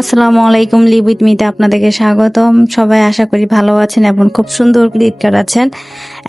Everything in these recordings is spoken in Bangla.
আসসালামু আলাইকুম লিবিট মিতে আপনাদেরকে স্বাগতম। সবাই আশা করি ভালো আছেন এবং খুব সুন্দর ঈদ কাটাচ্ছেন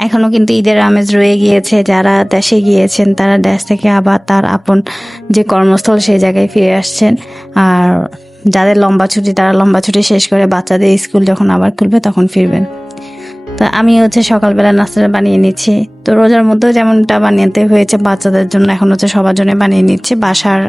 এখনও কিন্তু ঈদের আমেজ রয়ে গিয়েছে। যারা দেশে গিয়েছেন, তারা দেশ থেকে আবার তার আপন যে কর্মস্থল, সেই জায়গায় ফিরে আসছেন। আর যাদের লম্বা ছুটি, তারা লম্বা ছুটি শেষ করে বাচ্চাদের স্কুল যখন আবার খুলবে, তখন ফিরবেন। তো আমি হচ্ছে সকালবেলা নাস্তাটা বানিয়ে নিচ্ছি। তো রোজার মধ্যেও যেমনটা বানিয়ে হয়েছে, বাচ্চাদের জন্য এখন হচ্ছে সবার জন্য বানিয়ে নিচ্ছি। বাসার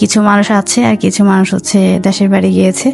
কিছু মানুষ আছে আর কিছু মানুষ হচ্ছে দেশের বাড়ি গিয়েছে।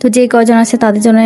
তো যে কজন আছে তাদের জন্য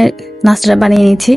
নাস্তাটা বানিয়ে নিচ্ছি।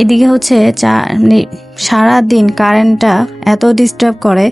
এদিকে হচ্ছে চা মানে সারা দিন কারেন্টটা এত ডিস্টার্ব করে,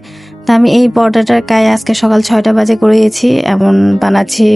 তা আমি এই পরোটাটার কাজ আজকে সকাল ছয়টা বাজে করিয়েছি, এমন বানাচ্ছি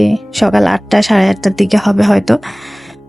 সকাল আটটা, সাড়ে আটটার দিকে হবে হয়তো।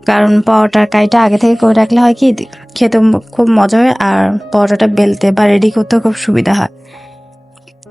কারণ পরোটার কাইটা আগে থেকে করে রাখলে হয় কি, খেতে খুব মজা হয় আর পরোটাটা বেলতে বা রেডি করতে খুব সুবিধা হয়।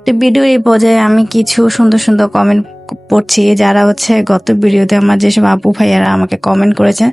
তো ভিডিও এই পর্যায়ে আমি কিছু সুন্দর সুন্দর কমেন্ট পড়ছি, যারা হচ্ছে গত ভিডিওতে আমার যেসব আপু ভাইয়ারা আমাকে কমেন্ট করেছেন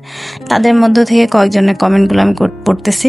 তাদের মধ্য থেকে কয়েকজনের কমেন্টগুলো আমি পড়তেছি।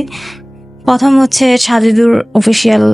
প্রথম হচ্ছে সাজিদুর অফিসিয়াল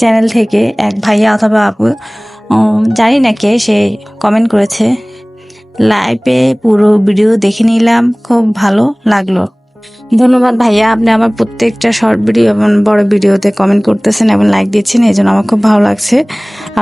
চ্যানেল থেকে এক ভাইয়া অথবা আপু জানি না কে সে কমেন্ট করেছে। লাইভে পুরো ভিডিও দেখে নিলাম, খুব ভালো লাগল। ধন্যবাদ ভাইয়া, আপনি আমার প্রত্যেকটা শর্ট ভিডিও এবং বড় ভিডিওতে কমেন্ট করতেছেন এবং লাইক দিচ্ছেন, এই জন্য আমার খুব ভালো লাগছে।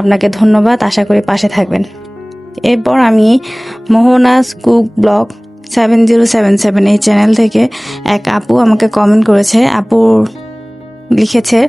আপনাকে ধন্যবাদ, আশা করি পাশে থাকবেন। এরপর আমি Mohanaj cook vlog seven zero seven seven এই চ্যানেল থেকে এক আপু আমাকে কমেন্ট করেছে। আপু লিখেছে,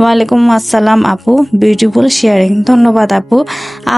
ওয়ালাইকুম আসসালাম আপু বিউটিফুল শেয়ারিং ধন্যবাদ আপু।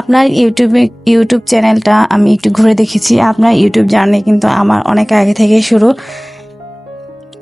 আপনার ইউটিউবে, ইউটিউব চ্যানেলটা আমি একটু ঘুরে দেখেছি। আপনার ইউটিউব জার্নি কিন্তু আমার অনেক আগে থেকে শুরু।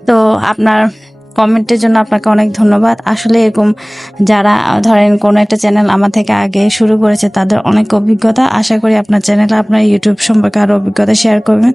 তো আপনার কমেন্টের জন্য আপনাকে অনেক ধন্যবাদ। আসলে এরকম যারা, ধরেন কোনো একটা চ্যানেল আমার থেকে আগে শুরু করেছে, তাদের অনেক অভিজ্ঞতা। আশা করি আপনার চ্যানেলে, আপনার ইউটিউব সম্পর্কে আরও অভিজ্ঞতা শেয়ার করবেন,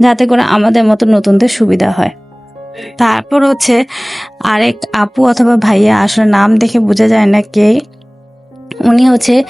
যাতে করে আমাদের মতো নতুনদের সুবিধা হয়। তারপর হচ্ছে আরেক আপু অথবা ভাইয়া, আসলে নাম দেখে বোঝা যায় না কে। উনি হচ্ছে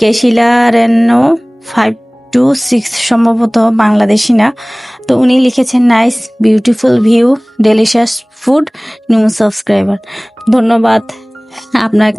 গেশিলা রেনো ফাইভ টু সিক্স সম্ভবত বাংলাদেশি না। তো উনি লিখেছেন, nice, beautiful view, delicious food, new subscriber. ধন্যবাদ আপনার,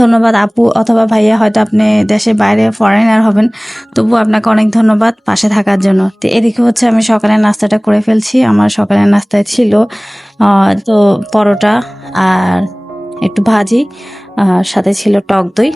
ধন্যবাদ আপু অথবা ভাইয়া, হয়তো আপনি দেশের বাইরে ফরেনার হবেন তবু আপনাকে অনেক ধন্যবাদ পাশে থাকার জন্য। তো এদিকে হচ্ছে আমি সকালের নাস্তাটা করে ফেলছি, আমার সকালের নাস্তায় ছিল তো পরোটা আর একটু ভাজি, আর সাথে ছিল টক দই।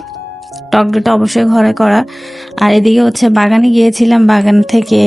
টক দইটা অবশ্যই ঘরে করা। আর এদিকে হচ্ছে বাগানে গিয়েছিলাম, বাগান থেকে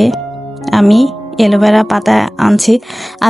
আমি এলোভেরা পাতা আনছি।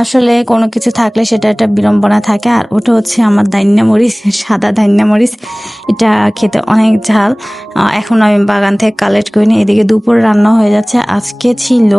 আসলে কোনো কিছু থাকলে সেটা একটা বিড়ম্বনা থাকে, আর ওটা হচ্ছে আমার দাইন্যা মরিচ, সাদা দাইন্যা মরিচ। এটা খেতে অনেক ঝাল। এখন আমি বাগান থেকে কালেক্ট করিনি, এদিকে দুপুর রান্না হয়ে যাচ্ছে। আজকে ছিল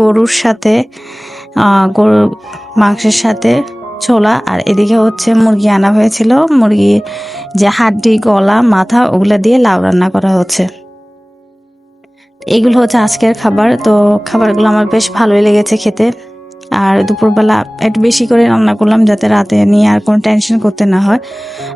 গরুর সাথে গরুর মাংসের সাথে ছোলা আর এদিকে হচ্ছে মুরগি আনা হয়েছিল। মুরগি যে হাড্ডি, গলা, মাথা, ওগুলো দিয়ে লাউ রান্না করা হচ্ছে। এগুলো হচ্ছে আজকের খাবার। তো খাবারগুলো আমার বেশ ভালোই লেগেছে খেতে। আর দুপুরবেলা একটু বেশি করে রান্না করলাম যাতে রাতে নিয়ে আর কোনো টেনশন করতে না হয়।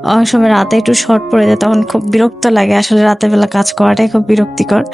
অনেক সময় রাতে একটু শর্ট পড়ে যায়, তখন খুব বিরক্ত লাগে। আসলে রাতের বেলা কাজ করাটাই খুব বিরক্তিকর।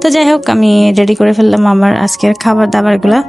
তো যাই হোক, আমি রেডি করে ফেললাম আমার আজকের খাবার দাবারগুলা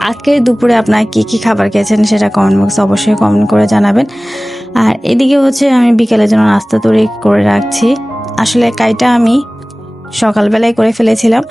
আজকে দুপুরে আপনারা কি কি খাবার খেয়েছেন সেটা কমেন্ট বক্সে অবশ্যই কমেন্ট করে জানাবেন। আর এদিকে হচ্ছে আমি বিকেলের জন্য নাস্তা তৈরি করে রাখছি। আসলে কাইটা আমি সকালবেলায় করে ফেলেছিলাম।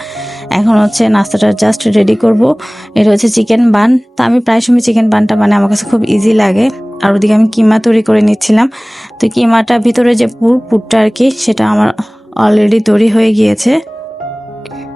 এখন হচ্ছে নাস্তাটা জাস্ট রেডি করব। এটা হচ্ছে চিকেন বান তা আমি প্রায় সময় চিকেন বানটা মানে আমার কাছে খুব ইজি লাগে। আর ওদিকে আমি কিমা তৈরি করে নিচ্ছিলাম। তো কিমাটা ভিতরে যে পুর পুরটা আর কি, সেটা আমার অলরেডি তৈরি হয়ে গিয়েছে।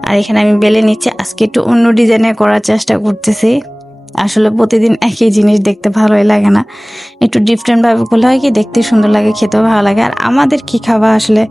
আর এখানে আমি বেলে নিচ্ছি। আজকে একটু অন্য ডিজাইনে করার চেষ্টা করতেছি। আসলে প্রতিদিন একই জিনিস দেখতে ভালোই লাগে না। একটু ডিফারেন্টভাবে করলে হয় কি, দেখতে সুন্দর লাগে, খেতেও ভালো লাগে। আর আমাদের কি খাওয়া আসলে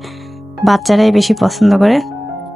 বাচ্চারাই বেশি পছন্দ করে?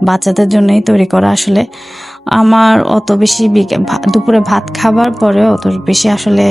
বাচ্চাদের জন্যই তৈরি করা আসলে। আমার অত বেশি দুপুরে ভাত খাবার পরে অত বেশি আসলে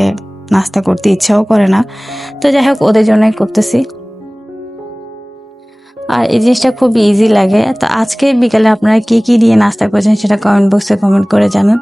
নাস্তা করতে ইচ্ছাও করে না। তো যাই হোক, ওদের জন্যই করতেছি। আর এই জিনিসটা খুব ইজি লাগে। তো আজকে বিকালে আপনারা কি কি দিয়ে নাস্তা করেছেন সেটা কমেন্ট বক্সে কমেন্ট করে জানান।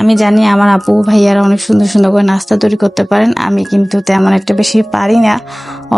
আমি জানি আমার আপু, ভাইয়ারা অনেক সুন্দর সুন্দর করে নাস্তা তৈরি করতে পারেন। আমি কিন্তু তেমন একটা বেশি পারি না।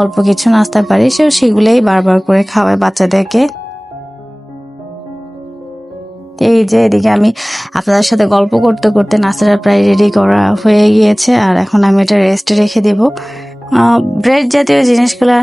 অল্প কিছু নাস্তা পারি, সে সেগুলোই বারবার করে খাওয়াই বাচ্চাদেরকে। এই যে এদিকে আমি আপনাদের সাথে গল্প করতে করতে নাস্তাটা প্রায় রেডি করা হয়ে গিয়েছে। আর এখন আমি এটা রেস্টে রেখে দেব। ব্রেড জাতীয় জিনিসগুলা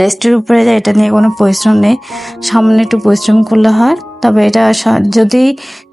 রেস্টের উপরে যায়, এটা নিয়ে কোনো পরিশ্রম নেই। সামান্য একটু পরিশ্রম করলে হয়, তবে এটা যদি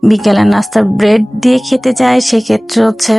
বিকেলের নাস্তা ব্রেড দিয়ে খেতে চায়, সেক্ষেত্রে হচ্ছে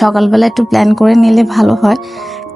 সকালবেলা একটু প্ল্যান করে নিলে ভালো হয়।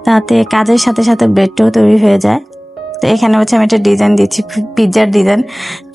তাতে কাজের সাথে সাথে ব্রেডটাও তৈরি হয়ে যায়। তো এখানে হচ্ছে আমি একটা ডিজাইন দিচ্ছি পিৎজার ডিজাইন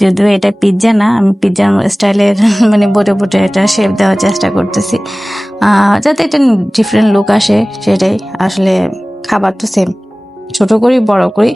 যদিও এটা পিৎজা না, আমি পিৎজার স্টাইলের মানে বটে বটে এটা শেপ দেওয়ার চেষ্টা করতেছি। যাতে এটা ডিফারেন্ট লুক আসে, সেটাই। আসলে খাবার তো সেম ছোট করি, বড় করি,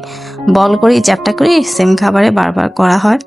বল করি, চ্যাপটা করি সেম খাবারে বারবার করা হয়।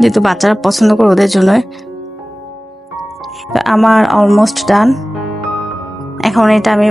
যেহেতু বাচ্চারা পছন্দ করে ওদের জন্য আমার অলমোস্ট ডান এখন এটা আমি,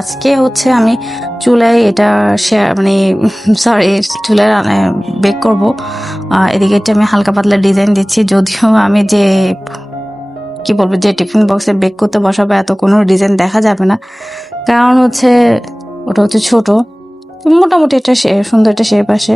আজকে হচ্ছে আমি চুলায় এটা শেয়ার মানে সরি চুলায় বেক করব। এদিকে এটা আমি হালকা পাতলা ডিজাইন দিচ্ছি, যদিও আমি যে, কি বলব, যে টিফিন বক্সে বেক করতে বসাবো, এত কোনো ডিজাইন দেখা যাবে না। কারণ হচ্ছে ওটা হচ্ছে ছোট। মোটামুটি একটা সুন্দর একটা শেপ আসে।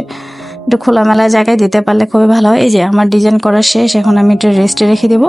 একটু খোলামেলা জায়গায় দিতে পারলে খুবই ভালো হয়। এই যে আমার ডিজাইন করা শেষ, এখন আমি একটু রেস্টে রেখে দেবো।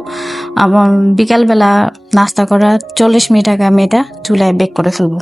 এবং বিকালবেলা নাস্তা করা চল্লিশ মিনিট আগে আমি এটা চুলায় বেক করে ফেলব।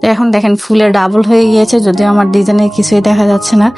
তো এখন দেখেন ফুলের ডাবল হয়ে গিয়েছে, যদিও আমার ডিজাইনে কিছুই দেখা যাচ্ছে না।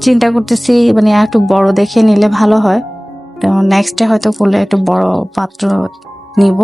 চিন্তা করতেছি মানে একটু বড় দেখে নিলে ভালো হয়। তো নেক্সটে হয়তো ফুলে একটু বড় পাত্র নিব।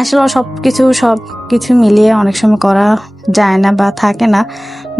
আসলে সব কিছু সব কিছু মিলিয়ে অনেক সময় করা যায় না বা থাকে না।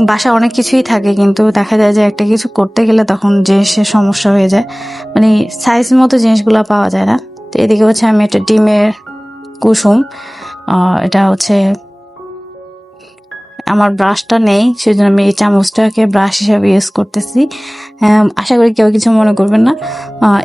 বাসা অনেক কিছুই থাকে, কিন্তু দেখা যায় যে একটা কিছু করতে গেলে তখন জিনিসের সমস্যা হয়ে যায়। মানে সাইজ মতো জিনিসগুলো পাওয়া যায় না। তো এদিকে হচ্ছে আমি একটা ডিমের কুসুম এটা হচ্ছে আমার ব্রাশটা নেই, সেজন্য আমি এই চামচটাকে ব্রাশ হিসাবে ইউজ করতেছি। আশা করি কেউ কিছু মনে করবেন না।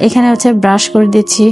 এখানে হচ্ছে ব্রাশ করে দিচ্ছি।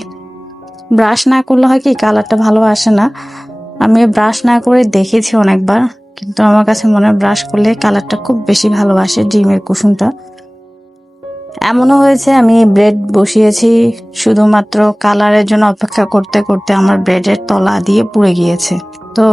ব্রাশ না করলে হয় কি কালারটা ভালো আসে না। আমি ব্রাশ না করে দেখেছি অনেকবার, কিন্তু আমার কাছে মনে হয় ব্রাশ করলে কালারটা খুব বেশি ভালো আসে ডিমের কুসুমটা। এমনও হয়েছে, আমি ব্রেড বসিয়েছি, শুধুমাত্র কালারের জন্য অপেক্ষা করতে করতে আমার ব্রেডের তলা দিয়ে পুড়ে গিয়েছে। তো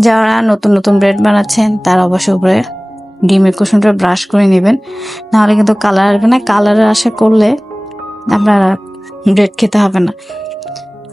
যারা নতুন নতুন ব্রেড বানাচ্ছেন, তারা অবশ্য উপরে ডিমের কুসুমটা ব্রাশ করে নেবেন। নাহলে কিন্তু কালার আসবে না। কালারের আশা করলে আপনারা ব্রেড খেতে হবে না।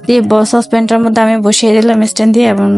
দিয়ে সসপ্যানটার মধ্যে আমি বসিয়ে দিলাম স্ট্যান্ড দিয়ে এবং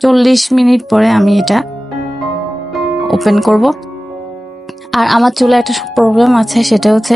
চল্লিশ মিনিট পরে আমি এটা ওপেন করব। আর আমার চুলা একটা প্রবলেম আছে, সেটা হচ্ছে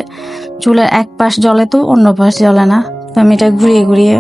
চুলার এক পাশ জলে তো অন্য পাশ জলে না। তো আমি এটা ঘুরিয়ে ঘুরিয়ে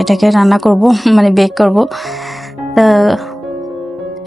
এটাকে রান্না করব মানে বেক করব। তা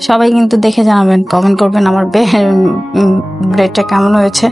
সবাই কিন্তু দেখে জানাবেন কমেন্ট করবেন আমার ব্রেডটা কেমন হয়েছে।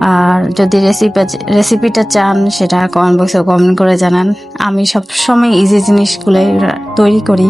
আর যদি রেসিপি রেসিপিটা চান, সেটা কমেন্ট বক্সে কমেন্ট করে জানান। আমি সব সময় ইজি জিনিসগুলোই তৈরি করি।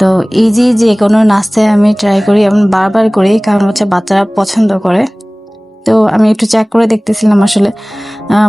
তো ইজি যে কোনো নাস্তায় আমি ট্রাই করি এবং বারবার করি, কারণ হচ্ছে বাচ্চারা পছন্দ করে। তো আমি একটু চেক করে দেখতেছিলাম আসলে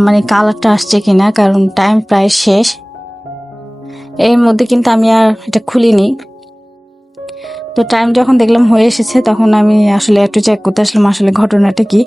মানে কালারটা আসছে কিনা, কারণ টাইম প্রায় শেষ। এর মধ্যে কিন্তু আমি আর এটা খুলিনি। তো টাইম যখন দেখলাম হয়ে এসেছে, তখন আমি আসলে একটু চেক করতে আসলাম আসলে ঘটনাটা কি।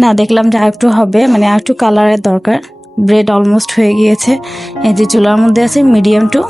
না, দেখলাম যে আরেকটু হবে মানে আরেকটু কালারের দরকার। ব্রেড অলমোস্ট হয়ে গিয়েছে। এই যে চুলার মধ্যে আছে মিডিয়াম টু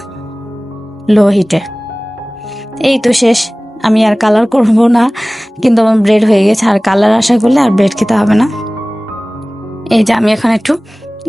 লো হিটে এই তো শেষ। আমি আর কালার করব না, কিন্তু আমার ব্রেড হয়ে গেছে। আর কালার আশা করলে আর ব্রেড খেতে হবে না। এই যে আমি এখন একটু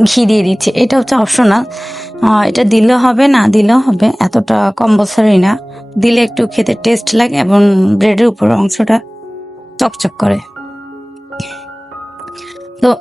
ঘি দিয়ে দিচ্ছি। এটা হচ্ছে অপশনাল এটা দিলেও হবে, না দিলেও হবে। এতটা কম্পালসারি না। দিলে একটু খেতে টেস্ট লাগে এবং ব্রেডের উপর অংশটা চকচক করে। তো,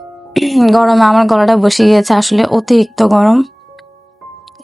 গরমে আমার গলাটা বসে গিয়েছে। আসলে অতিরিক্ত গরম।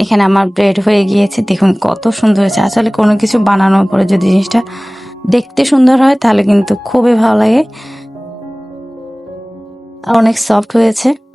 এখানে আমার ব্রেড হয়ে গিয়েছে। দেখুন কত সুন্দর হয়েছে। আসলে কোনো কিছু বানানোর পরে যদি জিনিসটা দেখতে সুন্দর হয়, তাহলে কিন্তু খুবই ভালো লাগে। অনেক সফট হয়েছে।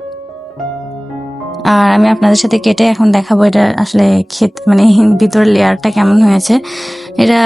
আর আমি আপনাদের সাথে কেটে এখন দেখাবো এটা আসলে খেত মানে ভিতরের লেয়ারটা কেমন হয়েছে। এটা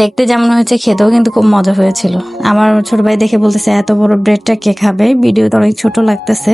দেখতে যেমন হয়েছে, খেতেও কিন্তু খুব মজা হয়েছিল। আমার ছোট ভাই দেখে বলতেছে, এত বড় ব্রেডটা কে খাবে? ভিডিওতে অনেক ছোট লাগতেছে,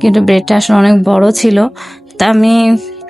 কিন্তু ব্রেডটা আসলে অনেক বড় ছিল। তা আমি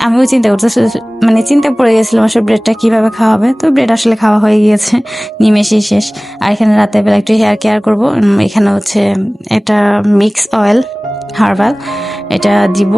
আমিও চিন্তা করতেছি মানে চিন্তা পড়ে গেছিলাম আসলে ব্রেডটা কীভাবে খাওয়াবে। তো ব্রেড আসলে খাওয়া হয়ে গিয়েছে, নিমেষেই শেষ। আর এখানে রাতের বেলা একটু হেয়ার কেয়ার করব। এখানে হচ্ছে এটা মিক্স অয়েল হার্বাল এটা দিব।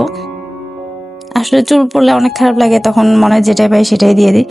আসলে চুল পড়লে অনেক খারাপ লাগে, তখন মনে হয় যেটাই পাই সেটাই দিয়ে দিই।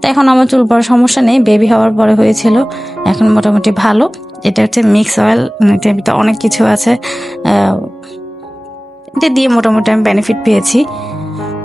তো এখন আমার চুল পড়ার সমস্যা নেই বেবি হওয়ার পরে হয়েছিল। এখন মোটামুটি ভালো। এটা হচ্ছে মিক্স অয়েল এটার ভিতরে অনেক কিছু আছে। এটা দিয়ে মোটামুটি আমি বেনিফিট পেয়েছি।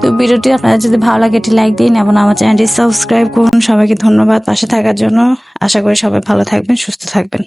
তো ভিডিওটি আপনাদের যদি ভালো লাগে এটি লাইক দিন এবং আমার চ্যানেলটি সাবস্ক্রাইব করুন। সবাইকে ধন্যবাদ পাশে থাকার জন্য। আশা করি সবাই ভালো থাকবেন, সুস্থ থাকবেন।